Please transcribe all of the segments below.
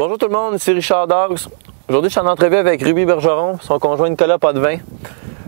Bonjour tout le monde, ici Richard Dogs. Aujourd'hui, je suis en entrevue avec Ruby Bergeron, son conjoint Nicolas Potvin.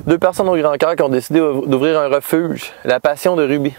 Deux personnes au grand cœur qui ont décidé d'ouvrir un refuge, la passion de Ruby.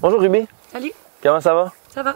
Bonjour Ruby. Salut. Comment ça va? Ça va.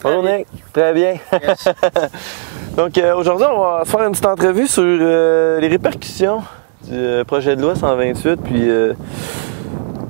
Bonjour Nick. Très bien. Donc euh, aujourd'hui, on va se faire une petite entrevue sur euh, les répercussions du euh, projet de loi 128, puis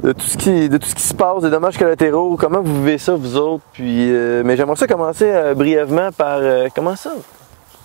de tout ce qui de tout ce qui se passe, des dommages collatéraux, comment vous vivez ça vous autres, puis mais j'aimerais ça commencer brièvement par comment ça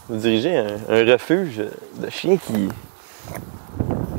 vous dirigez un, refuge de chiens qui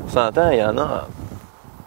s'entend, il y en a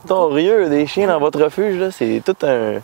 torieux des chiens dans votre refuge là, c'est tout un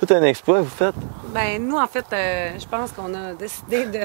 tout un exploit vous faites. Ben nous en fait, je pense qu'on a décidé de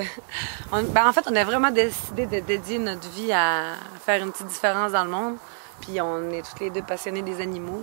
ben, en fait, on a vraiment décidé de dédier notre vie à faire une petite différence dans le monde. Puis on est toutes les deux passionnés des animaux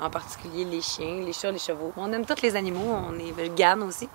en particulier les chiens, les chats, les chevaux. On aime tous les animaux, on est vegan aussi.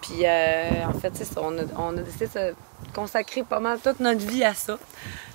Puis euh, en fait, on a, on a décidé de consacrer pas mal toute notre vie à ça.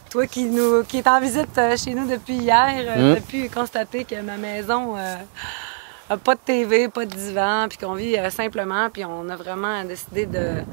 Toi qui, nous, qui est en visite euh, chez nous depuis hier, euh, mmh. pu constater que ma maison n'a pas de TV, pas de divan, puis qu'on vit simplement, puis on a vraiment décidé de,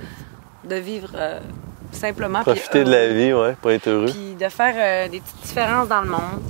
de vivre simplement. Profiter de la vie, ouais, pour être heureux. Puis de faire des petites différences dans le monde.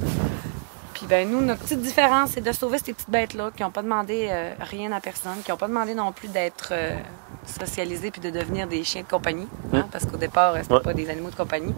Puis ben nous, notre petite différence, c'est de sauver ces petites bêtes-là qui n'ont pas demandé euh, rien à personne, qui n'ont pas demandé non plus d'être euh, socialisées puis de devenir des chiens de compagnie. Hein, mm. Parce qu'au départ, c'était pas des animaux de compagnie.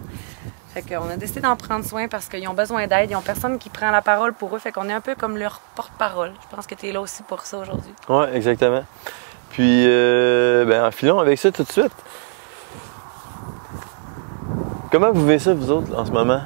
Fait qu'on a décidé d'en prendre soin parce qu'ils ont besoin d'aide. Ils n'ont personne qui prend la parole pour eux. Fait qu'on est un peu comme leur porte-parole. Je pense que tu es là aussi pour ça aujourd'hui. Oui, exactement. Puis, euh, ben, enfilons avec ça tout de suite. Comment vous vivez ça, vous autres, en ce moment?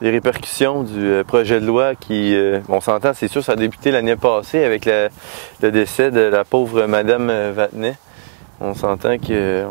Les répercussions du euh, projet de loi qui, euh, on s'entend, c'est sûr, ça a débuté l'année passée avec le décès de la pauvre Madame euh, Vatnet. On s'entend que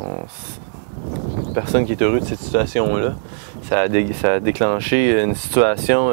personne qui est heureux de cette situation-là. Ça, a déclenché une situation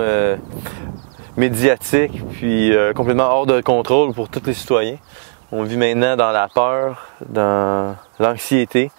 médiatique, puis complètement hors de contrôle pour tous les citoyens. On vit maintenant dans la peur, dans l'anxiété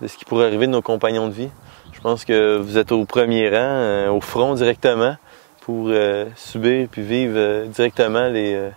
de ce qui pourrait arriver de nos compagnons de vie. Je pense que vous êtes au premier rang, euh, au front directement, pour euh, subir puis vivre euh, directement les,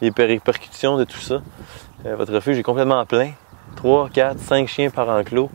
les répercussions de tout ça. votre refuge est complètement plein. 3, 4, 5 chiens par enclos.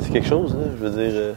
c'est quelque chose, je veux dire.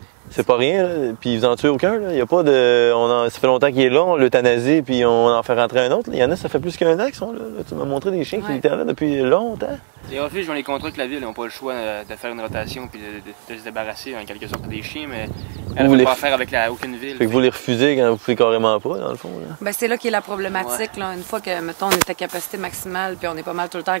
C'est pas rien, puis vous en tuez aucun. Il y a pas de. On ça fait longtemps qu'il est là, on l'euthanasie, puis on en fait rentrer un autre. Il y en a, ça fait plus qu'un an sont là. Tu m'as montré des chiens qui étaient là depuis longtemps. Les refuges ont les contrats avec la ville, ils n'ont pas le choix euh, de faire une rotation puis de, se débarrasser en quelque sorte des chiens, mais elles ne pas faire avec la, aucune ville. Fait que vous les refusez quand vous pouvez carrément pas, dans le fond. Ben, c'est là qu'est la problématique. Là. Une fois que, mettons, on est à capacité maximale, puis on est pas mal tout le temps à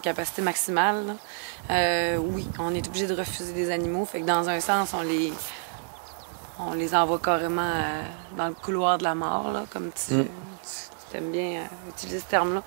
capacité maximale, euh, oui, on est obligé de refuser des animaux. Fait que dans un sens, on les, on les envoie carrément euh, dans le couloir de la mort, là, comme tu, mm j'aime bien euh, utiliser ce terme-là.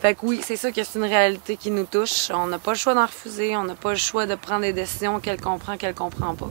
Fait que oui, c'est ça que c'est une réalité qui nous touche. On n'a pas le choix d'en refuser, on n'a pas le choix de prendre des décisions qu'elle comprend, qu'elle comprend pas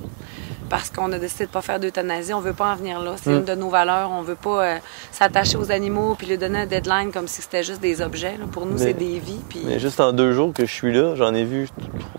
parce qu'on a décidé de pas faire d'euthanasie. On veut pas en venir là. C'est mm. une de nos valeurs. On veut pas euh, s'attacher aux animaux puis lui donner un deadline comme si c'était juste des objets. Pour nous, c'est des vies. Mais juste en deux jours que je suis là, j'en ai vu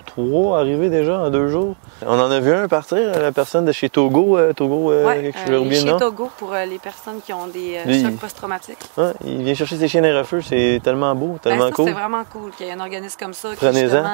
trois arriver déjà en deux jours. On en a vu un partir, la personne de chez Togo. Euh, Togo, euh, ouais, euh, chez Togo pour les personnes qui ont des chocs post-traumatiques. Il vient chercher ses chiens des refuges. C'est tellement beau, ben, tellement cool. C'est vraiment cool qu'il y ait un organisme comme ça. Prenez-en.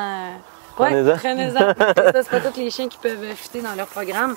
Prenez-en. Prenez-en. c'est pas tous les chiens qui peuvent fitter dans leur programme.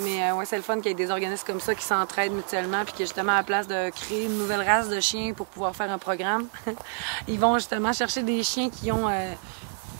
Mais euh, ouais, c'est le fun qu'il y ait des organismes comme ça qui s'entraident mutuellement, puis qui justement, à la place de créer une nouvelle race de chiens pour pouvoir faire un programme, ils vont justement chercher des chiens qui ont euh,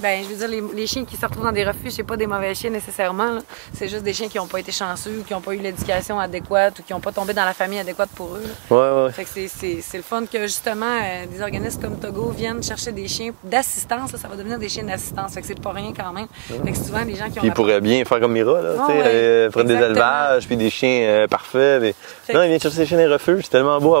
ben, je veux dire, les, chiens qui se retrouvent dans des refuges, c'est pas des mauvais chiens nécessairement. C'est juste des chiens qui n'ont pas été chanceux, qui n'ont pas eu l'éducation adéquate ou qui n'ont pas tombé dans la famille adéquate pour eux. Ouais, ouais. Fait que c'est le fun que justement euh, des organismes comme Togo viennent chercher des chiens d'assistance. Ça va devenir des chiens d'assistance. Fait que c'est pas rien quand même. Fait que souvent, les gens qui ont. Puis ils pourraient bien faire comme Mira, là. tu sais, euh, prendre des élevages, puis des chiens euh, parfaits. Non, ils viennent chercher des chiens des refuges. C'est tellement beau à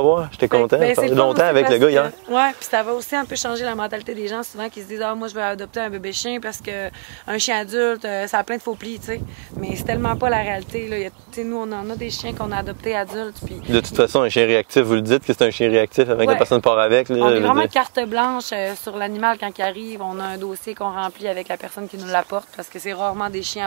voir. J'étais content. Ben, longtemps avec le gars hier. Ouais, puis ça va aussi un peu changer la mentalité des gens souvent qui se disent Ah, moi, je vais adopter un bébé chien parce qu'un chien adulte, euh, ça a plein de faux plis, tu sais. Mais c'est tellement pas la réalité. Là. nous, on en a des chiens qu'on a adoptés adultes. Puis... De toute façon, un chien réactif, vous le dites que c'est un chien réactif avec la personne part avec. Là, on est vraiment carte blanche euh, sur l'animal quand il arrive. On a un dossier qu'on remplit avec la personne qui nous l'apporte parce que c'est rarement des chiens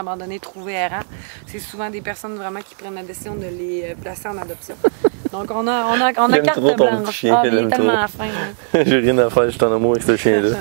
abandonnés, trouvés errants. C'est souvent des personnes vraiment qui prennent la décision de les euh, placer en adoption. Donc, on a, on a, on a carte blanche. Chien, ah, il est tellement fin. J'ai rien à faire, je suis en amour avec ce chien-là.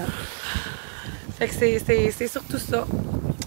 Fait que c'est- surtout ça.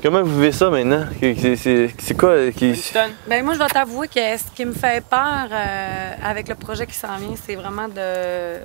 Comment vous vivez ça maintenant? C'est- quoi qui. Ben moi, je vais t'avouer que ce qui me fait peur euh, avec le projet qui s'en vient, c'est vraiment de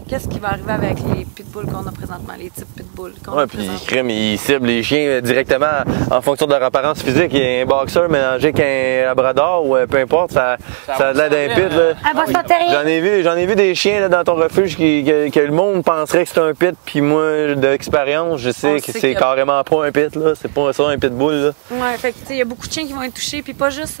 qu'est-ce qui va arriver avec les pitbulls qu'on a présentement, les types pitbulls qu'on Ouais, a puis présentement? crème, il cible les chiens euh, directement en fonction de leur apparence physique. Il y a un boxeur mélangé qu'un labrador ou euh, peu importe, ça, Ça ça a l'air d'un pit. Là. Ah, bah, ça terrible! J'en ai vu, j'en ai vu des chiens là, dans ton refuge qui, que, que le monde penserait que c'est un pit, puis moi, d'expérience, je sais On que c'est carrément pas un pit, là. C'est pas ça un pitbull, là. Ouais, fait que, tu sais, il y a beaucoup de chiens qui vont être touchés, puis pas juste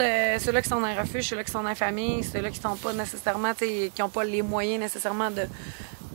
euh, ceux-là qui sont dans un refuge, ceux-là qui sont dans la famille, ceux-là qui sont pas nécessairement, tu sais, qui ont pas les moyens nécessairement de,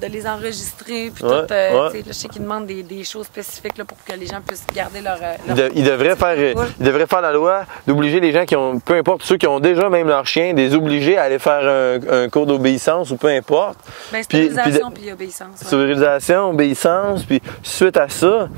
de les enregistrer, puis Ouais, tout, euh, ouais. là, je sais qu'ils demandent des, des choses spécifiques là, pour que les gens puissent garder leur... leur- de- il devrait faire, euh, pitbull. il devrait faire la loi d'obliger les gens qui ont, peu importe ceux qui ont déjà même leur chien, des obliger à aller faire un, un cours d'obéissance ou peu importe. Ben, puis- stérilisation puis obéissance. ouais. Stérilisation, obéissance, puis suite à ça,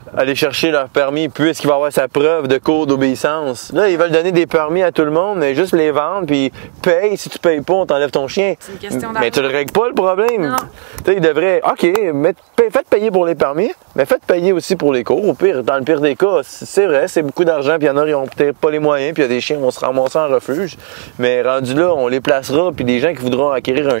aller chercher leur permis puisqu'il va avoir sa preuve de cours d'obéissance? Là, ils veulent donner des permis à tout le monde, mais juste les vendre, puis paye. Si tu payes pas, on t'enlève ton chien. C'est une question Mais tu le d'argent. règles pas le problème. Tu sais, ils devraient, OK, mais faites payer pour les permis, mais faites payer aussi pour les cours. Au pire, dans le pire des cas, c'est vrai, c'est beaucoup d'argent, puis il y en a, ils ont peut-être pas les moyens, puis il y a des chiens qui vont se ramasser en refuge. Mais rendu là, on les placera, puis des gens qui voudront acquérir un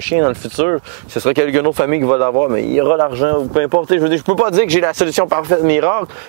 chien dans le futur, ce sera quelqu'un d'autre famille qui va l'avoir, mais il y aura l'argent, ou peu importe. Je veux dire, je peux pas dire que j'ai la solution parfaite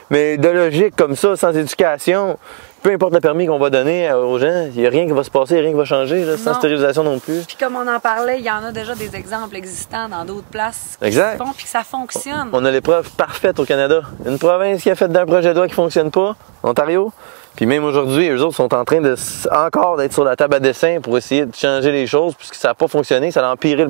mais de logique comme ça, sans éducation, peu importe le permis qu'on va donner aux gens, il n'y a rien qui va se passer, rien qui va changer, là, sans stérilisation non plus. Puis comme on en parlait, il y en a déjà des exemples existants dans d'autres places qui Exact. se font puis que ça fonctionne. On a l'épreuve parfaite au Canada. Une province qui a fait d'un projet de loi qui fonctionne pas, Ontario. Puis même aujourd'hui, eux autres sont en train de encore d'être sur la table à dessin pour essayer de changer les choses, puisque ça n'a pas fonctionné, ça a empiré le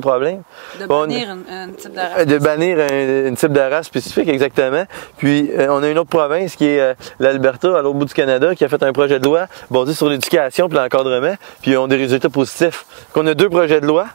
problème. De bannir une, une type de Euh, race. De bannir un, une type de race spécifique, exactement. Puis euh, on a une autre province qui est euh, l'Alberta, à l'autre bout du Canada, qui a fait un projet de loi basé sur l'éducation puis l'encadrement, puis ils ont des résultats positifs. Qu'on a deux projets de loi,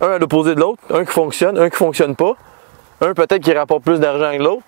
un à l'opposé de l'autre, un qui fonctionne, un qui fonctionne pas, un peut-être qui rapporte plus d'argent que l'autre.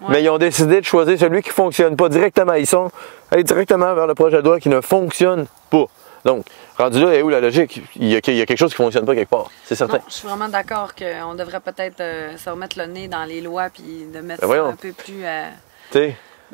Ouais. Mais ils ont décidé de choisir celui qui fonctionne pas directement. Ils sont allés directement vers le projet de loi qui ne fonctionne pas. Donc, rendu là, est où la logique? Il y a, il y a quelque chose qui fonctionne pas quelque part. C'est certain. Non, je suis vraiment d'accord qu'on devrait peut-être euh, se remettre le nez dans les lois puis de mettre Ben ça un peu plus. euh,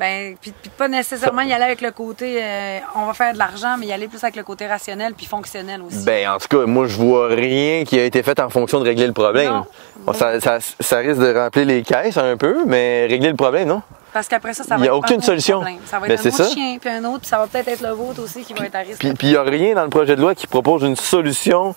ben, puis, puis pas nécessairement y aller avec le côté euh, on va faire de l'argent, mais y aller plus avec le côté rationnel puis fonctionnel aussi. Ben, en tout cas, moi, je vois rien qui a été fait en fonction de régler le problème. Non. Bon, ça, ça- ça risque de remplir les caisses un peu, mais régler le problème, non? Parce qu'après ça, ça il va y a être aucune un solution. problème. Ça va Ben, être un c'est autre ça. chien, puis un autre, puis ça va peut-être être le vôtre aussi qui va être à risque. Puis il n'y a rien dans le projet de loi qui propose une solution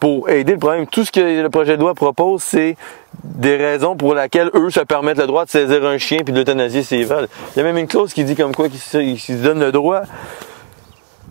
pour aider le problème. Tout ce que le projet de loi propose, c'est des raisons pour lesquelles eux se permettent le droit de saisir un chien puis de l'euthanasier s'ils veulent. Il y a même une clause qui dit comme quoi qu'ils se, donnent le droit.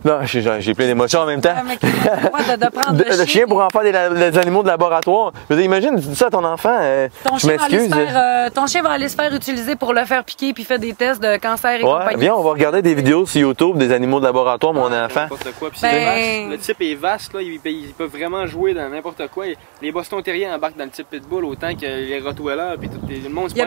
Non, j'ai plein d'émotions en même temps. Ouais, mais qui a le droit de, de prendre De- le, le chien? pour en faire des, animaux de laboratoire. Je veux dire, imagine, tu dis ça à ton enfant. euh, Ton je chien, va aller se m'excuse. faire, euh, ton chien va aller se faire utiliser pour le faire piquer puis faire des tests de cancer et Ouais, compagnie. viens, on va regarder des vidéos sur YouTube des animaux de laboratoire, mon enfant. N'importe quoi. Puis Ben-. Le type est vaste, là. Ils, ils peuvent vraiment jouer dans n'importe quoi. Les Boston Terriers embarquent dans le type Pitbull autant que les Rottweilers. Puis tout les- le monde. c'est Y a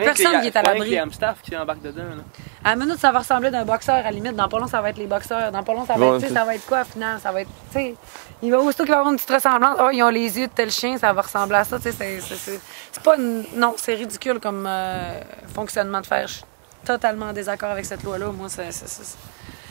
personne qui est à pas rien l'abri. que les Amstaff qui embarquent dedans. Là. À la minute, ça va ressembler d'un boxeur, à la limite. Dans pas long, ça va être les boxeurs. Dans pas long, ça va, être, tu sais, tu- ça va être quoi, au final? Ça va être, tu sais... Il va aussitôt qu'il va avoir une petite ressemblance. Oh, ils ont les yeux de tel chien, ça va ressembler à ça. Tu sais, c'est- pas... une- Non, c'est ridicule comme euh, fonctionnement de faire. Je suis totalement en désaccord avec cette loi-là. Moi, c'est...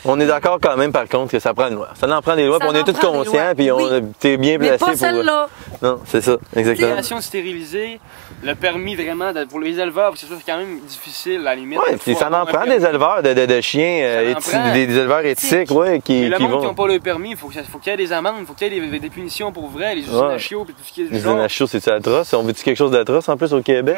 On est d'accord quand même, par contre, que ça prend une loi. Ça en prend des lois, puis on est tous conscients, puis on Oui. t'es bien Mais placé pas pour. euh, celle-là. Non, c'est ça, exactement. Création stérilisée, le permis vraiment de- pour les éleveurs, parce que ça, c'est quand même difficile à la limite. Il puis ça en prend des éleveurs de, de- de chiens, euh, des, des éleveurs éthiques, ouais, qui, qui monde vont. qui n'a pas le permis, il faut, qu'il y ait des amendes, il faut qu'il y ait des, des punitions pour vrai, les usines Ouais. à chiots, puis tout ce qui est du Les usines à chiots, c'est atroce? On veut-tu quelque chose d'atroce en plus au Québec?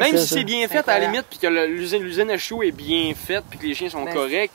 Même si c'est bien fait à la limite, puis que l'usine à chiots est bien faite, puis que les chiens sont Ben, corrects,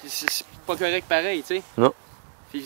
pas correct pareil, tu sais. Non. Il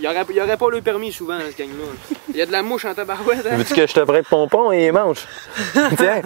n'y aurait, il y aurait pas le permis souvent dans ce gang-là. Il y a de la mouche en tabarouette. hein. Veux-tu que je te prête pompon et manche? Tiens,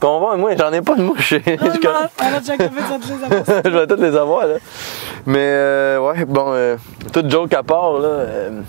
pompon, moi, j'en ai pas de mouche. Je je vais toutes les avoir, là. Mais, euh, ouais, bon, euh, toute joke à part, là. euh,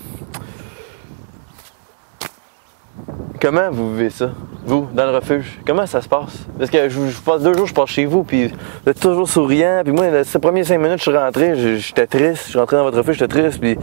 comment vous vivez ça, vous, dans le refuge? Comment ça se passe? Parce que je, je passe deux jours, je passe chez vous, puis vous êtes toujours souriant. Puis moi, ces premiers cinq minutes, je suis rentré, j'étais triste. Je suis rentré dans votre refuge, j'étais triste, puis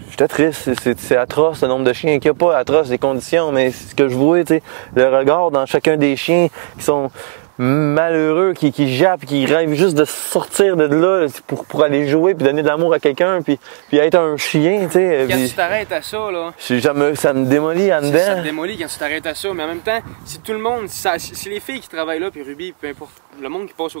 j'étais triste. C'est- atroce, le nombre de chiens qu'il n'y a pas, atroce les conditions, mais ce que je vois, tu sais, le regard dans chacun des chiens qui sont malheureux qui, qui jappe, qui rêve juste de sortir de là pour, pour aller jouer puis donner de l'amour à quelqu'un puis, puis être un chien, tu sais. Quand puis- tu t'arrêtes à ça, là, je- ça me, ça me démolit en ça, ça te dedans. démolit quand tu t'arrêtes à ça. Mais en même temps, si tout le monde, si, ça- si les filles qui travaillent là, puis Ruby, peu importe, le monde qui passe au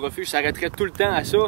refuge s'arrêterait tout le temps à ça,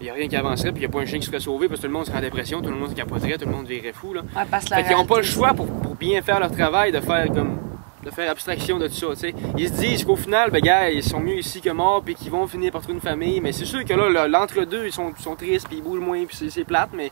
il n'y a rien qui avancerait, puis il n'y a pas un chien qui serait sauvé parce que tout le monde serait en dépression, tout le monde se capoterait, tout le monde virerait fou. Là. Ouais, parce Fait qu'ils n'ont pas le choix pour, pour bien faire leur travail de faire comme de faire abstraction de tout ça. Ils se disent qu'au final, ben gars, ils sont mieux ici que morts, puis qu'ils vont finir par trouver une famille. Mais c'est sûr que là, le- l'entre-deux, ils sont, sont tristes, puis ils bougent moins, puis c'est plate, mais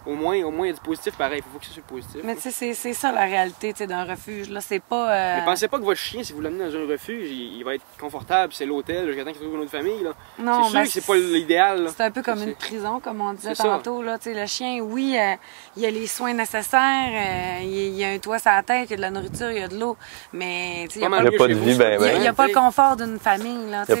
au moins, au moins, il y a du positif pareil. Il faut que ce soit positif. Mais tu sais, c'est- c'est ça la réalité tu sais, d'un refuge. Là, c'est pas. euh, Mais pensez pas que votre chien, si vous l'amenez dans un refuge, il, il va être confortable, c'est l'hôtel, jusqu'à temps qu'il trouve une autre famille. là. Non, c'est sûr ben, que c'est pas l'idéal. C'est un peu comme une prison, comme on disait ça. tantôt. Là. Tu sais, Le chien, oui, euh, il a les soins nécessaires, euh, il, il y a un toit sur la tête, il y a de la nourriture, il y a de l'eau, mais tu sais, il n'y a Pas pas, Il y a le- pas de vie, ben, il y a- pas le confort d'une famille. Là, Il n'y a, veux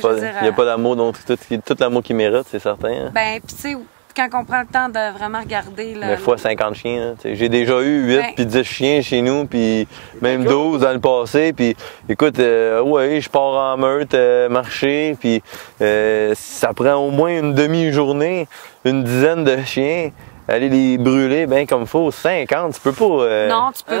pas- dire, y a pas euh, d'amour, donc tout, tout l'amour qu'il mérite, c'est certain. hein. Ben, puis tu sais, quand on prend le temps de vraiment regarder. Là, fois 50 chiens. J'ai déjà eu 8 Ben- puis 10 chiens chez nous, puis même 12 dans le passé. Puis écoute, euh, ouais, je pars en meute euh, marcher, puis euh, ça prend au moins une demi-journée, une dizaine de chiens. Aller les brûler bien comme faut, 50, tu peux pas. euh, Non, tu peux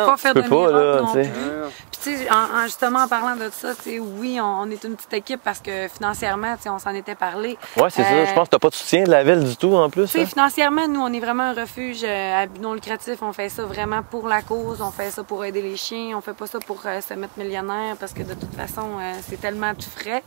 Ah pas faire tu de miracle là, non tu sais. plus. Puis tu sais, en, en- justement en parlant de ça, tu sais, oui, on, on est une petite équipe parce que financièrement, tu sais, on s'en était parlé. Ouais, c'est Euh, ça. Je pense que t'as pas de soutien de la ville du tout en plus. Hein. financièrement, nous, on est vraiment un refuge euh, à but non lucratif. On fait ça vraiment pour la cause. On fait ça pour aider les chiens. On fait pas ça pour euh, se mettre millionnaire parce que de toute façon, euh, c'est tellement de frais.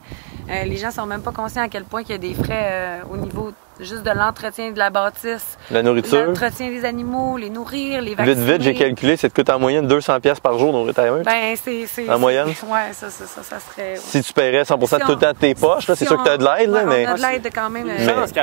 Euh, les gens sont même pas conscients à quel point il y a des frais euh, au niveau juste de l'entretien de la bâtisse, La nourriture? l'entretien des animaux, les nourrir, les Vite, vacciner. vite, j'ai calculé, ça te coûte en moyenne 200$ piastres par jour, nos retirement. Ben, c'est... c'est- En moyenne? Ouais, ça, ça, ça, ça serait... si tu paierais 100% Si tout le on- temps de tes poches, là, c'est Si sûr que t'as de l'aide, là, ouais, mais. On a de l'aide quand même. euh,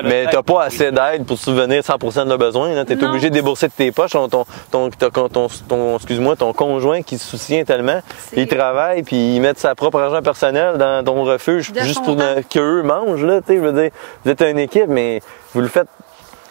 Mais- de t'as pas assez d'aide pour subvenir 100% de leurs besoins. Tu es Non. obligé de débourser de tes poches. Ton, ton, ton, ton- ton- ton- excuse-moi, ton conjoint qui te soutient tellement, il travaille puis il met sa propre argent personnel dans ton refuge De juste pour qu'eux mangent. Là, tu sais, je veux dire, vous êtes une équipe, mais vous le faites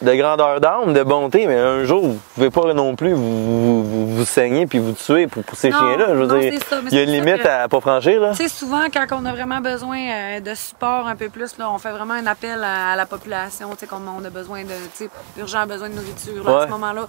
de grandeur d'âme, de bonté, mais un jour, vous pouvez pas non plus vous, vous, saigner puis vous tuer pour, pour ces chiens-là. Je veux non, dire, ça, il y a une limite que- à pas franchir. Là. Tu sais, souvent, quand on a vraiment besoin euh, de support un peu plus, là, on fait vraiment un appel à, à la population, tu sais, comme on a besoin de, urgent besoin de nourriture, là, à ce moment-là.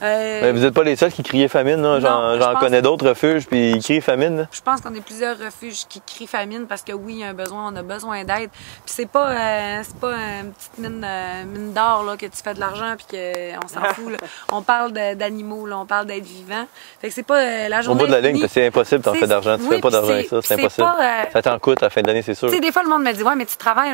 Euh, Mais vous n'êtes pas les seuls qui criaient famine. J'en connais d'autres refuges puis ils crient famine. là. Je pense qu'on est plusieurs refuges qui crient famine parce que oui, il y a un besoin, on a besoin d'aide. Puis c'est pas, euh, c'est pas une petite mine, euh, mine d'or là, que tu fais de l'argent puis qu'on s'en fout. là. On parle d'animaux, on parle d'être vivant. Fait que c'est pas euh, la Au journée. bout de la ligne, c'est impossible, t'en fais d'argent. Tu oui, fais pas d'argent avec ça, c'est impossible. pas, euh, Ça t'en coûte à la fin de l'année, c'est sûr. Tu sais, des fois, le monde me dit Ouais, mais tu travailles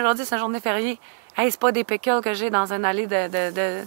aujourd'hui, c'est une journée fériée. Hey, c'est pas des pickles que j'ai dans une allée de. de, de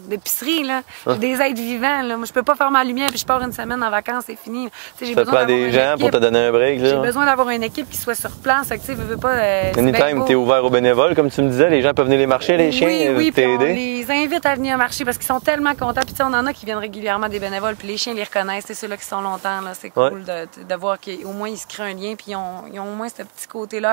d'épicerie, là. Ah. Des êtres vivants, là. Moi, je peux pas faire ma lumière puis je pars une semaine en vacances, c'est fini. Tu j'ai Ça te besoin des gens pour équipe. te donner un break. J'ai besoin d'avoir une équipe qui soit sur place. Que, tu veux, veux pas. euh, Anytime, beau. t'es ouvert aux bénévoles, comme tu me disais, les gens peuvent venir les marcher, les chiens, Oui, oui, puis on les invite à venir marcher parce qu'ils sont tellement contents. Puis tu sais, on en a qui viennent régulièrement des bénévoles, puis les chiens les reconnaissent. C'est ceux-là qui sont longtemps. C'est Ouais. cool de, de voir qu'au moins ils se créent un lien, puis ils ont, ils ont au moins ce petit côté-là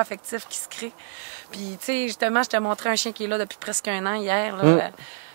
affectif qui se crée. Puis tu sais, justement, je t'ai montré un chien qui est là depuis presque un an hier. là. Mm.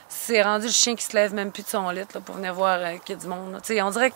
C'est rendu le chien qui se lève même plus de son lit là, pour venir voir euh, qu'il y a du monde. là. Tu sais, on dirait, que-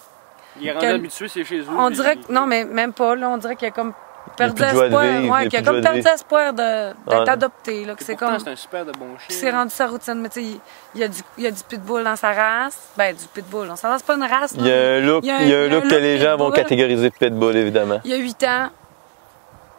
Il est rendu Quel- habitué, c'est chez eux. on puis- dirait que, non, mais même pas. Là, on dirait qu'il y a comme perdu espoir. vivre, il y a ouais, qu'il a plus de comme perdu espoir d'être Ouais. adopté. Là, que c'est comme. un super de bon chien. Puis c'est rendu sa routine. Mais tu sais, il- il y, a du, il y a du pitbull dans sa race. Ben, du pitbull. On s'entend, c'est pas une race. Il y a un look, Il y a un- il y a un look que les gens vont catégoriser de pitbull, évidemment. Il y a 8 ans.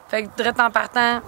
Fait que, direct en partant,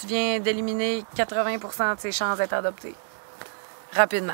tu viens d'éliminer 80% de ses chances d'être adopté. Rapidement.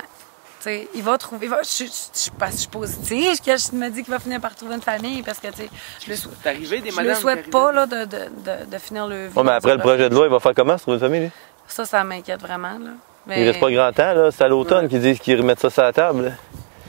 Tu sais, il va trouver. il va- je, je, je, parce que je suis positive, je me dis qu'il va finir par trouver une famille parce que, tu sais, je le, sou- C'est arrivé des je le souhaite pas, là, de, de, de, de finir le. Ouais, mais après le projet de loi, il va faire comment, se trouver une famille, lui? Ça, ça m'inquiète vraiment, là. Mais, Il reste pas grand temps, là. C'est à l'automne qu'ils disent qu'ils remettent ça sur la table.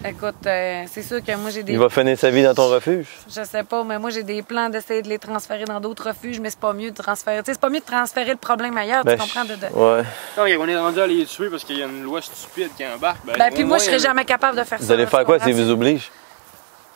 Écoute, euh, c'est sûr que moi, j'ai des. Il va finir sa vie dans ton refuge. Je sais pas, mais moi j'ai des plans d'essayer de les transférer dans d'autres refuges, mais c'est pas mieux de transférer. Tu sais, c'est pas mieux de transférer le problème ailleurs, Ben, tu comprends? De, de- Ouais. Non, on est rendu à les tuer parce qu'il y a une loi stupide qui embarque. Ben, Ben, puis moi, moins, je serais jamais capable de faire ça. Vous allez faire quoi s'ils vous obligent?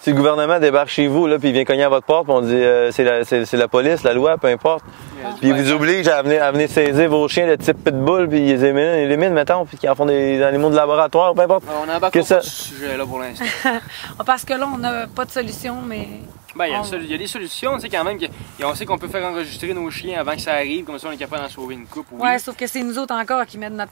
Si le gouvernement débarque chez vous, là, puis il vient cogner à votre porte, puis on dit euh, c'est la, c'est- c'est la police, la loi, peu importe. a Puis il vous oblige à venir, à venir saisir vos chiens de type pitbull, puis ils les éliminent, ils les éliminent, mettons, puis qu'ils en font des animaux de laboratoire, peu importe. On Que pas ça- ce sujet-là pour l'instant. Parce que là, on n'a pas de solution, mais Ben, il y, a On- une sol- il y a des solutions, tu sais, quand même. que- et on sait qu'on peut faire enregistrer nos chiens avant que ça arrive, comme ça on est capable d'en sauver une coupe. Oui. Ouais, sauf que c'est nous autres encore qui mettent notre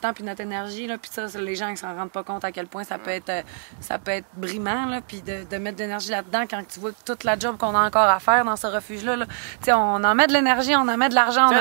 temps puis notre énergie là, puis ça c'est les gens qui s'en rendent pas compte à quel point ça peut être euh, ça peut être brimant là, puis de, de mettre de l'énergie là-dedans quand tu vois toute la job qu'on a encore à faire dans ce refuge là. là. Tu sais, on en met de l'énergie, on en met de l'argent, on en met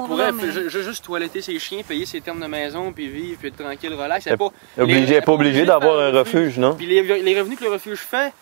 de pourrait mais- juste toiletter ses chiens, payer ses termes de maison, puis vivre, puis être tranquille, relax. Elle Elle est pas, Obligé, d'avoir un refuge, non? Puis les, les revenus que le refuge fait,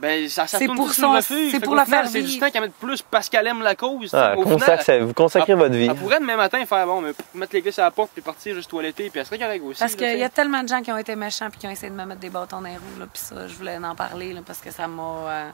ben ça, ça C'est pour son- le refuge. c'est pour la faire C'est du temps qu'elle met plus parce qu'elle aime la cause. sais. Ah, Au final, consacre- vous consacrez votre vie. elle pourrait demain matin faire bon, mais mettre les gars à la porte puis partir juste toiletter, puis elle serait correcte aussi. Parce qu'il y a tellement de gens qui ont été méchants puis qui ont essayé de me mettre des bâtons dans les roues. Là, puis ça, je voulais en parler là, parce que ça m'a. euh,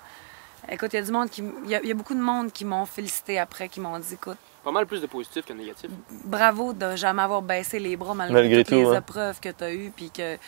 Écoute, il y a du monde qui. y, il y a beaucoup de monde qui m'ont félicité après, qui m'ont dit écoute, Pas mal plus de positif que de négatif. bravo de jamais avoir baissé les bras malgré, Malgré toutes les hein. épreuves que tu as eues. Puis que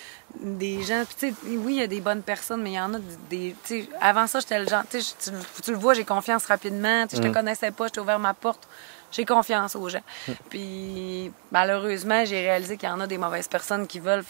des gens. Puis tu sais, oui, il y a des bonnes personnes, mais il y en a des. tu sais, avant ça, j'étais le genre. Tu, sais, tu, tu le vois, j'ai confiance rapidement. Tu sais, Je te Mm. connaissais pas, je t'ai ouvert ma porte. J'ai confiance aux gens. Mm. Puis malheureusement, j'ai réalisé qu'il y en a des mauvaises personnes qui veulent.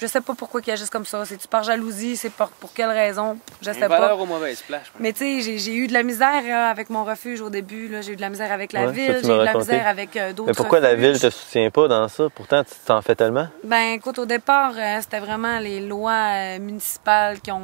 Je sais pas pourquoi ils agissent comme ça. C'est-tu par jalousie? C'est pour, pour quelle raison? Je sais pas. valeur aux mauvaises places. Mais tu sais, j'ai- eu de la misère euh, avec mon refuge au début. là. J'ai eu de la misère avec la Ouais, ville, j'ai eu de la misère avec euh, d'autres Mais pourquoi la ville te soutient pas dans ça? Pourtant, tu t'en fais tellement. Ben écoute, au départ, euh, c'était vraiment les lois euh, municipales qui ont.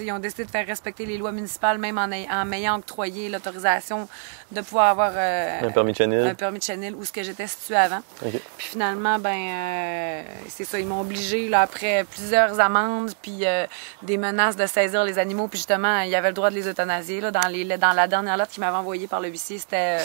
Ils ont décidé de faire respecter les lois municipales, même en, ay- en m'ayant octroyé l'autorisation de pouvoir avoir euh, Un permis de chenil. un permis de chenil où ce que j'étais située avant. Puis finalement, ben euh, c'est ça, ils m'ont obligé là, après plusieurs amendes puis euh, des menaces de saisir les animaux. Puis justement, il y avait le droit de les euthanasier. Là, dans, les, dans la dernière lettre qu'ils m'avaient envoyée par le huissier, c'était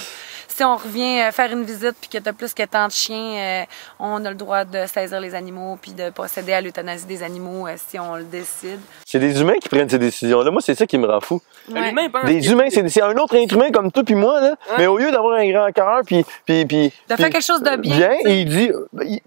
si on revient euh, faire une visite puis que tu as plus que tant de chiens, euh, on a le droit de saisir les animaux puis de procéder à l'euthanasie des animaux euh, si on le décide. C'est des humains qui prennent ces décisions-là. Moi, c'est ça qui me rend fou. Ouais. Des humains, c'est un autre être humain comme toi puis moi, là. Mais au lieu d'avoir un grand cœur, puis. puis, puis De puis- faire quelque chose de bien, Bien, il dit. il-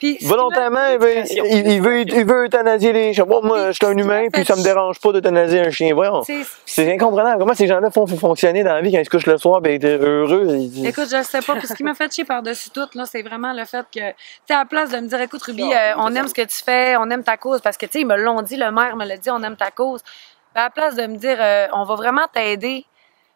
Puis, volontairement, il veut, il, il veut, il veut euthanasier les chiens. Bon, moi, je suis un humain, puis ça me dérange pas d'euthanasier un chien. Voyons. c'est- incompréhensible. Comment ces gens-là font fonctionner dans la vie quand ils se couchent le soir, ben, heureux? Ils- Écoute, je sais pas. Puis ce qui m'a fait chier par-dessus tout, là, c'est vraiment le fait que, tu sais, à la place de me dire, écoute, Ruby, euh, on aime ce que tu fais, on aime ta cause, parce que, tu sais, ils me l'ont dit, le maire me l'a dit, on aime ta cause. Puis à la place de me dire, euh, on va vraiment t'aider,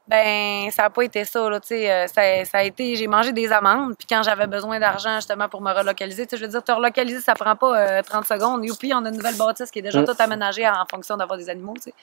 ben, ça n'a pas été ça, là, tu sais. euh, ça, ça a été, j'ai mangé des amendes, puis quand j'avais besoin d'argent, justement, pour me relocaliser, tu sais, je veux dire, te relocaliser, ça prend pas euh, 30 secondes. Youpi, on a une nouvelle bâtisse qui est déjà Mm. toute aménagée en fonction d'avoir des animaux, tu sais.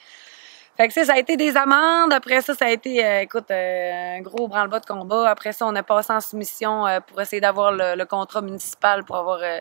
Fait que, ça a été des amendes. Après ça, ça a été, euh, écoute, euh, un gros branle-bas de combat. Après ça, on a passé en soumission euh, pour essayer d'avoir le, le contrat municipal pour avoir euh,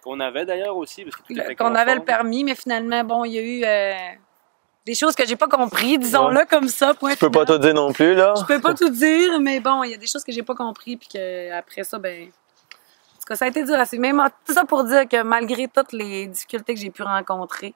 Qu'on avait d'ailleurs aussi. Parce que tout le- était qu'on avait le permis. Mais finalement, bon, il y a eu euh, des choses que j'ai pas compris, disons-le comme ça. Point Tu peux pas tout dire non plus, là. Je peux pas tout dire, mais bon, il y a des choses que j'ai pas compris. Puis que après ça, ben. En tout cas, ça a été dur à suivre. Mais moi, tout ça pour dire que malgré toutes les difficultés que j'ai pu rencontrer,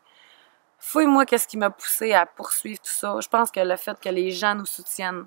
fouille-moi qu'est-ce qui m'a poussé à poursuivre tout ça. Je pense que le fait que les gens nous soutiennent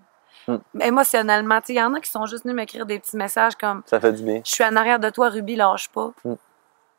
Mm. émotionnellement, il y en a qui sont juste venus m'écrire des petits messages comme Ça fait du bien. Je suis en arrière de toi, Ruby, lâche pas. Mm.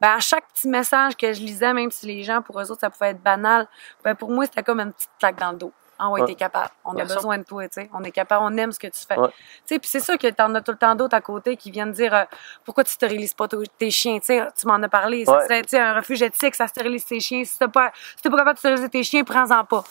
Ben, à chaque petit message que je lisais, même si les gens, pour eux autres, ça pouvait être banal, ben, pour moi, c'était comme une petite claque dans le dos. Ah ouais, Ouais. t'es capable. On a besoin de toi, tu sais. On est capable, on aime ce que tu fais. Ouais. Tu sais, puis c'est sûr que t'en as tout le temps d'autres à côté qui viennent dire euh, pourquoi tu stérilises pas tes chiens, tu sais. Tu m'en as parlé. Ça serait, un refuge éthique, ça stérilise tes chiens. Si t'es pas, si pas capable de stériliser tes chiens, prends-en pas.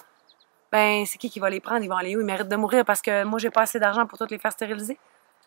Ben, c'est qui qui va les prendre? Ils vont aller où? Ils méritent de mourir parce que moi, j'ai pas assez d'argent pour toutes les faire stériliser.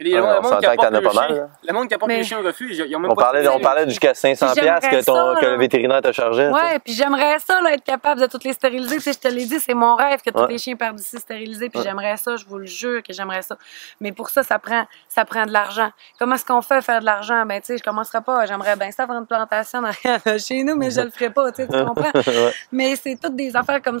Les- Ah, le on monde qui s'entend que apporte t'en as le pas mal, chien- là. Le monde qui apporte Mais- les chiens au refuge, ils ont même On pas parlait, de- on parlait jusqu'à 500$ piastres que, J'aimerais ton, ça, que le vétérinaire te chargeait. Ouais, puis j'aimerais ça, là, être capable de toutes les stériliser. Tu sais, je te l'ai dit, c'est mon rêve que tous les chiens perdent ici stérilisés. Puis Ouais. j'aimerais ça, je vous le jure que j'aimerais ça. Mais pour ça, ça prend, ça prend de l'argent. Comment est-ce qu'on fait faire de l'argent? Ben, tu sais, je commencerai pas. J'aimerais bien ça faire une plantation dans- chez nous, mais je le ferai pas, tu sais, tu comprends? Ouais. Mais c'est toutes des affaires comme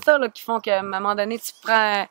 ça là, qui font qu'à un moment donné, tu prends,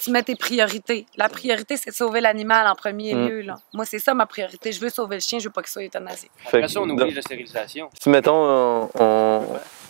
tu mets tes priorités. La priorité, c'est de sauver l'animal en premier Mm. Là. Moi, c'est ça ma priorité. Je veux sauver le chien, je veux pas qu'il soit euthanasié. Fait Après ça, on donc, oblige la stérilisation. si, mettons, on, on,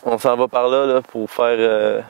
on s'en va par là, là pour faire. euh,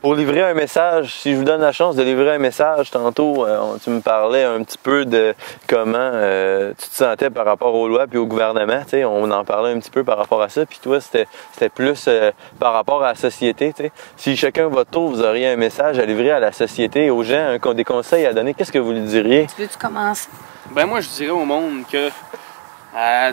pour livrer un message, si je vous donne la chance de livrer un message, tantôt, euh, tu me parlais un petit peu de comment euh, tu te sentais par rapport aux lois puis au gouvernement. tu sais, On en parlait un petit peu par rapport à ça. Puis toi, c'était c'était plus euh, par rapport à la société. tu sais. Si chacun à votre tour, vous auriez un message à livrer à la société, aux gens, un- des conseils à donner, qu'est-ce que vous lui diriez? Tu veux-tu commencer? Ben moi, je dirais au monde que euh,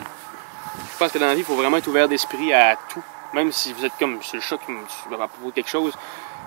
je pense que dans la vie, il faut vraiment être ouvert d'esprit à tout. Même si vous êtes comme sur le choc à propos de quelque chose,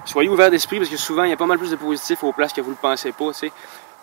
soyez ouverts d'esprit parce que souvent il y a pas mal plus de positifs aux places que vous le pensez pas, tu sais.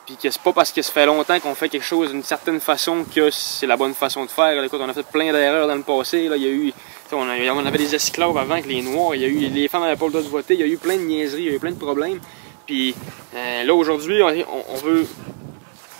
Puis que c'est pas parce que ça fait longtemps qu'on fait quelque chose d'une certaine façon que c'est la bonne façon de faire. Écoute, on a fait plein d'erreurs dans le passé. Là. Il y a eu, on, avait des esclaves avant avec les Noirs. Il y a eu, les femmes n'avaient pas le droit de voter. Il y a eu plein de niaiseries, il y a eu plein de problèmes. Puis euh, là, aujourd'hui, on, veut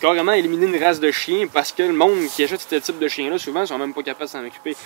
carrément éliminer une race de chiens parce que le monde qui achète ce type de chien-là, souvent, ils sont même pas capables de s'en occuper.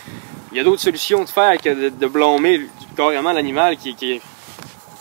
Il y a d'autres solutions de faire que de, de blâmer carrément l'animal qui, qui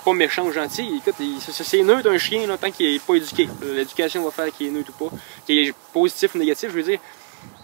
pas méchant ou gentil. Écoute, c'est- neutre un chien là, tant qu'il est pas éduqué. L'éducation va faire qu'il est neutre ou pas, qu'il est positif ou négatif, je veux dire.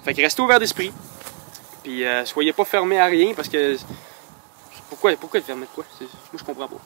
Fait que restez ouvert d'esprit. Puis euh, soyez pas fermé à rien parce que. Pourquoi, pourquoi être fermé de quoi? C'est- Moi je comprends pas.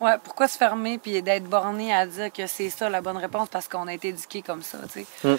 Ouais, pourquoi se fermer puis d'être borné à dire que c'est ça la bonne réponse parce qu'on a été éduqué comme ça, tu sais? Mm.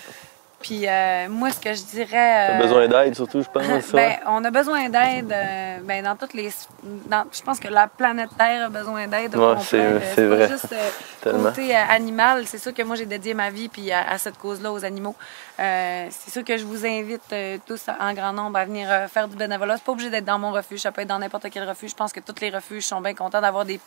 Puis euh, moi, ce que je dirais. T'as euh, besoin d'aide, surtout, je pense. ben, on a besoin d'aide euh, ben, dans toutes les. dans- je pense que la planète Terre a besoin d'aide. Ouais, c'est- Euh, c'est pas vrai. juste côté animal. C'est sûr que moi, j'ai dédié ma vie puis à, à cette cause-là, aux animaux. C'est sûr que je vous invite tous en grand nombre à venir faire du bénévolat. C'est pas obligé d'être dans mon refuge. Ça peut être dans n'importe quel refuge. Je pense que tous les refuges sont bien contents d'avoir des,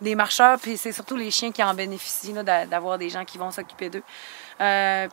des marcheurs. Puis c'est surtout les chiens qui en bénéficient, d'avoir des gens qui vont s'occuper d'eux.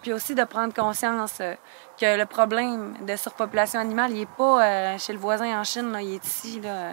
Puis aussi de prendre conscience euh, que le problème de surpopulation animale, il n'est pas euh, chez le voisin en Chine, là, il est ici, là, euh,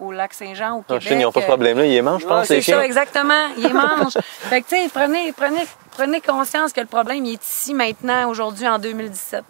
au lac Saint-Jean, au En Québec. Chine, ils n'ont pas de problème. Là, ils les mangent, je pense, c'est les chiens. ça, exactement. Ils les mangent. fait que, tu sais, prenez, prenez, prenez conscience que le problème, il est ici maintenant, aujourd'hui, en 2017.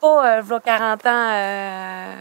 Pas, euh, v'là 40 ans, euh,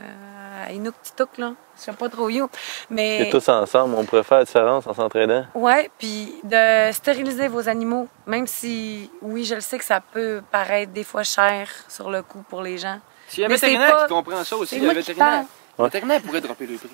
à Inuktitut, là. Je sais pas trop où. Mais. Et tous ensemble, on pourrait faire la différence en s'entraidant. Ouais, puis de stériliser vos animaux, même si, oui, je le sais que ça peut paraître des fois cher sur le coup pour les gens. S'il y a un vétérinaire pas- qui comprend ça aussi, c'est le moi qui vétérinaire. vétérinaire pourrait dropper le prix.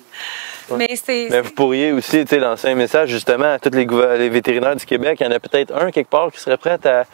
Mais vous pourriez aussi tu sais, lancer un message justement à tous les, les vétérinaires du Québec. Il y en a peut-être un quelque part qui serait prêt à,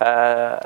à,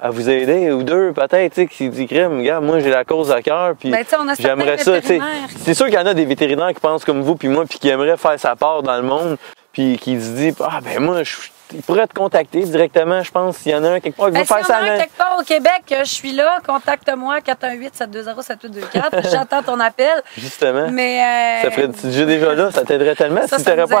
à vous aider, ou deux peut-être, tu sais, qui dit crime, regarde, moi j'ai la cause à cœur, puis Ben, j'aimerais ça, C'est sûr qu'il y en a des vétérinaires qui pensent comme vous puis moi, puis qui aimeraient faire sa part dans le monde, puis qui se dit ah ben moi, je, il pourrait te contacter directement, je pense. S'il y en a un quelque part qui Ben, veut si faire ça. a un quelque part au Québec, euh, je suis là, contacte-moi 418-720-7824. J'attends ton appel. Justement. Mais. euh, Ça ferait tu es déjà là, ça t'aiderait tellement. Ça, si tu n'aurais pas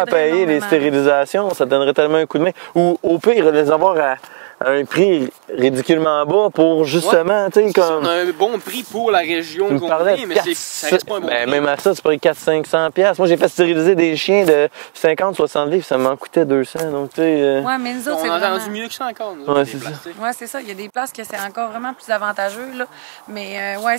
à payer les stérilisations, ça donnerait tellement un coup de main. Ou au pire, les avoir à un prix ridiculement bas pour justement, tu sais, On comme. a un bon prix pour la région qu'on de mais 400 c'est- ça reste pas un bon ben, prix. Même à ça, tu paries 400-500$. piastres. Moi, j'ai fait stériliser des chiens de 50-60 livres, ça m'en coûtait 200. Donc, tu sais. euh, Ouais, mais nous autres, On c'est a vraiment... entendu mieux que ça encore, nous Ouais, c'est ça. Ouais, c'est ça. Il y a des places que c'est encore vraiment plus avantageux, là. Mais, euh, ouais,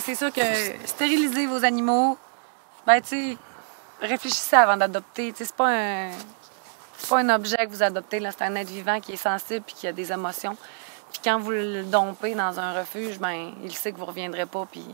c'est sûr que stériliser vos animaux, ben, tu sais, réfléchissez avant d'adopter. Tu sais, c'est pas un... C'est pas un objet que vous adoptez. C'est un être vivant qui est sensible puis qui a des émotions. Puis quand vous le dompez dans un refuge, ben, il sait que vous reviendrez pas. Puis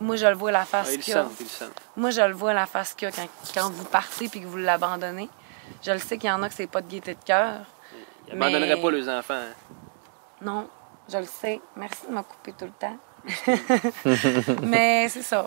moi, je le vois la Ah, face le qu'il a. sentent. Moi, je le vois la face qu'il a quand, quand vous partez puis que vous l'abandonnez. Je le sais qu'il y en a que c'est pas de gaieté de cœur. Ils Mais- abandonneraient pas les enfants. hein. Non, je le sais. Merci de me couper tout le temps. Mais c'est ça.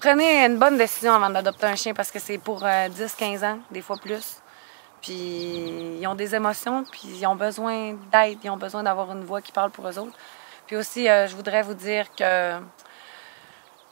Prenez une bonne décision avant d'adopter un chien parce que c'est pour euh, 10-15 ans, des fois plus. Puis ils ont des émotions, puis ils ont besoin d'aide, ils ont besoin d'avoir une voix qui parle pour eux autres. Puis aussi, euh, je voudrais vous dire que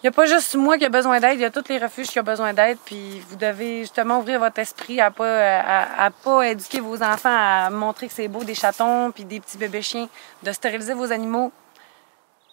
il n'y a pas juste moi qui a besoin d'aide, il y a tous les refuges qui ont besoin d'aide. Puis vous devez justement ouvrir votre esprit à pas, à, pas éduquer vos enfants à montrer que c'est beau des chatons puis des petits bébés chiens, de stériliser vos animaux.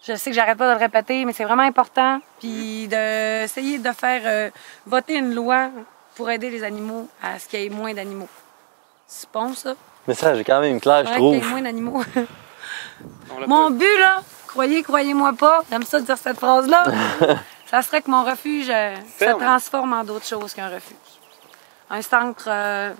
Je sais que j'arrête pas de le répéter, mais c'est vraiment important. Puis d'essayer de faire euh, voter une loi pour aider les animaux à ce qu'il y ait moins d'animaux. C'est bon, ça? message est quand même clair, je Ouais, qu'il y ait trouve. moins d'animaux. Mon pas- but, là, croyez, croyez-moi pas, j'aime ça dire cette phrase-là, ça serait que mon refuge euh, se transforme en d'autres choses qu'un refuge. Un centre euh,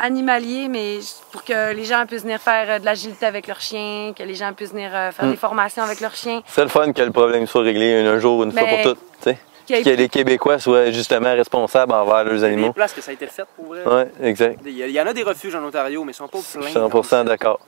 animalier, mais pour que les gens puissent venir faire euh, de l'agilité avec leurs chiens, que les gens puissent venir faire Mm. des formations avec leurs chiens. C'est le fun que le problème soit réglé un jour, une fois Mais- pour toutes. tu sais. Qu'il y ait Que les Québécois soient justement responsables envers leurs Il y a des animaux. places que ça a été fait pour vrai. Oui, exact. Il y, en a des refuges en Ontario, mais ils sont pas pleins. suis 100% d'accord.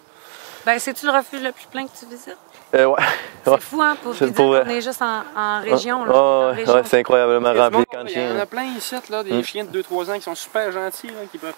Ben, c'est-tu le refuge le plus plein que tu visites? Euh, ouais. C'est Ouais. fou, hein, pour dire pour vrai. qu'on est juste en, en région. Ah, ouais, ouais, c'est incroyablement rempli de Il y en chiens. a plein ici, là, des Mm. chiens de 2-3 ans qui sont super gentils, là, qui peuvent...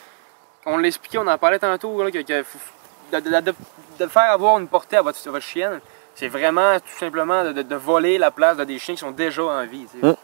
On l'expliquait, on en parlait tantôt, là, que, de, de- de- de faire avoir une portée à votre, à votre chienne, c'est vraiment tout simplement de, de- de voler la place de des chiens qui sont déjà en vie. tu sais. Mm.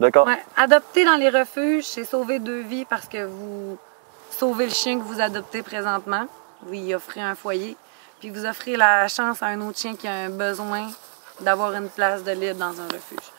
D'accord. Adopter dans les refuges, c'est sauver deux vies parce que vous sauvez le chien que vous adoptez présentement. Vous y offrez un foyer. Puis vous offrez la chance à un autre chien qui a un besoin d'avoir une place de libre dans un refuge.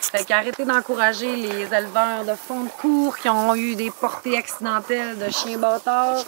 Fait qu'arrêtez d'encourager les éleveurs de fond de cours qui ont eu des portées accidentelles de chiens bâtards.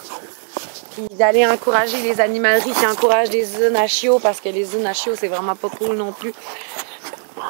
Puis d'aller encourager les animaleries qui encouragent les usines à chiots parce que les usines à chiots, c'est vraiment pas cool non plus.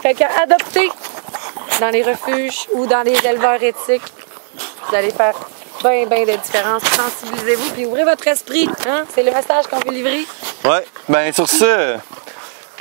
Fait qu'adoptez dans les refuges ou dans les éleveurs éthiques. Vous allez faire bien, bien de différence. Sensibilisez-vous puis ouvrez votre esprit. Hein? C'est le message qu'on veut livrer. Ouais. Ben, sur ce,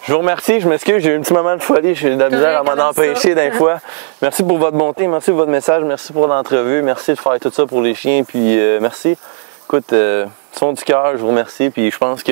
je vous remercie. Je m'excuse, j'ai eu un petit moment de folie. J'ai eu de la misère à m'en empêcher d'un fois. Merci pour votre bonté, merci pour votre message, merci pour l'entrevue, merci de faire tout ça pour les chiens. Puis, euh, merci. Écoute, euh, du fond du cœur, je vous remercie. Puis, je pense que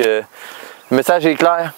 le message est clair.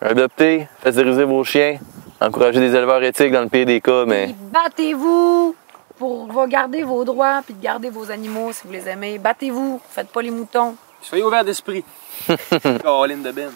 Adoptez, faites vos chiens, encouragez des éleveurs éthiques dans le pire des cas, mais Puis Battez-vous pour garder vos droits puis de garder vos animaux si vous les aimez. Battez-vous, faites pas les moutons. Soyez ouverts d'esprit. Caroline de Ben.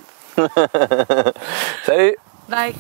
salut! Bye.